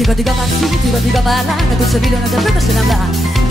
La que se va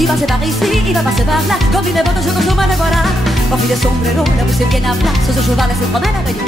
passer par ici, il va passer par là, comme il est bon, je consomme, le voilà. Profile sombrero, la ce cheval, se promène avec du.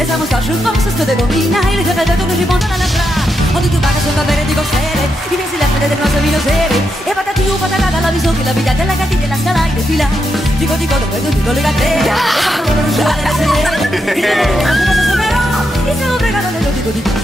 Et sa moustache grosse, ce de gomina, il est fait de monte à la plat. On dit tout va, sono bene, digo sere, i mesi la fede del nostro vino. E patati u patata dalla viso che la vita della gattina e la scala in fila. Dico, gattere, e fatto non ci vuole le sedere. Il e se lo pregano nello dico, dico, dico,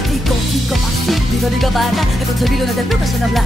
dico, ma sì, dico, dico, parla, e con suo del blu che se ne habla.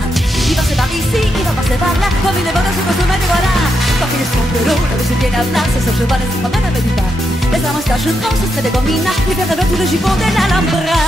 I va se parli, sì, i va se parla, come le bodas su questo medio guarda. Coffee de sombrero, la se viene a hablar, se se cheval, se va bene, vedi pas. Les amants cachent trop, ce serait des gomines, les faire de tout le jupon de l'Alhambra.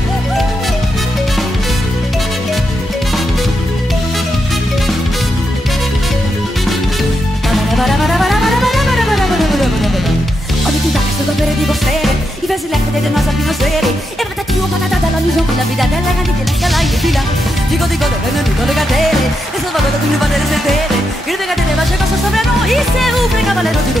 cadere ma sapino seri E patatino patata la misura la vita della candida la scala in fila. Dico dico dove non dico le cadere E salvato tu mi padre sedere Il mio cadere va scegliere sopra noi Se un precavallero di lo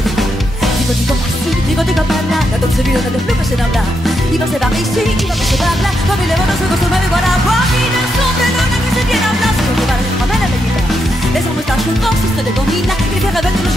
digo, digo así, digo, digo para La dulce vida de plumas se habla Y no se va, y sí, y no se habla Con mi levano soy costumbre de guaragua Y no sobre lo que se viene a hablar. Solo que vale, a ver la medida Esa muestra su voz, usted de domina. Y que rebelde